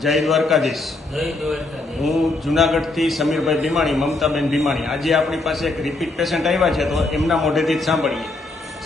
જય દ્વારકાધીશ. હું જુનાગઢથી સમીરભાઈ ભીમાણી મમતાબેન ભીમાણી. આજે આપણી પાસે એક રિપીટ પેશન્ટ આવ્યા છે તો એમના મોઢેથી જ સાંભળીએ.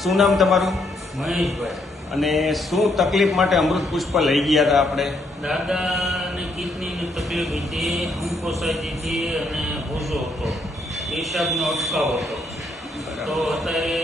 શું નામ તમારું? મહેશભાઈ. અને શું તકલીફ માટે અમૃત પુષ્પ લઈ ગયા હતા આપણે? દાદાને કિડનીની તકલીફ હતી અંકોસાઈ હતી અને ભૂસો હતો પેશાબનો અટકાવ હતો. તો અત્યારે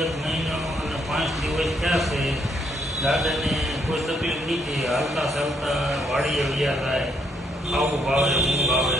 એક મહિનો અને પાંચ દિવસ થયા છે દાદાને કોઈ તકલીફ નથી હાલતા ચાલતા વાડીએ વ્યા થાય ખાવું ભાવે ઊંઘ આવે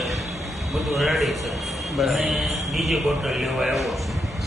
બધું રેડી છે. અને બીજી બોટલ લેવા આવ્યો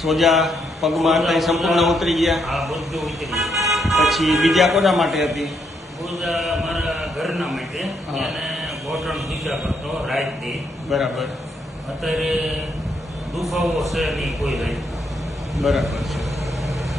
સોજા પગમાં હતા સંપૂર્ણ ઉતરી ગયા? આ બધું ઉતરી ગયું. પછી બીજા કોના માટે હતી? બોજા મારા ઘરના માટે. અને બોટલ પીછા કરતો રાત બરાબર. અત્યારે દુખાવો છે નહીં કોઈ રહી બરાબર છે.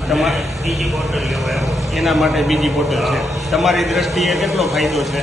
તમારે બીજી બોટલ લેવા આવ્યો એના માટે બીજી બોટલ છે. તમારી દ્રષ્ટિએ કેટલો ફાયદો છે?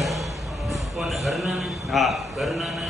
કોને? ઘરના હા. ઘરનાને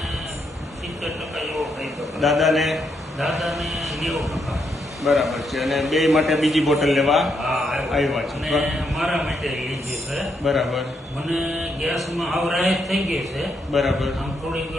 સિત્તેર ટકા એવો ફાયદો. દાદાને? દાદાને નેવું ટકા. બરાબર છે. અને બે માટે બીજી બોટલ લેવા હા આવ્યા. છે. મારા માટે લીધી છે. બરાબર. મને ગેસમાં આવરાય થઈ ગઈ છે. બરાબર. આમ થોડીક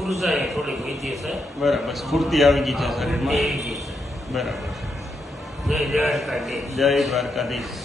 ઊર્જા થોડીક વધી છે. બરાબર સ્ફૂર્તિ આવી ગઈ છે શરીરમાં. થઈ ગઈ છે. બરાબર. જય દ્વારકાધીશ. જય દ્વારકાધીશ.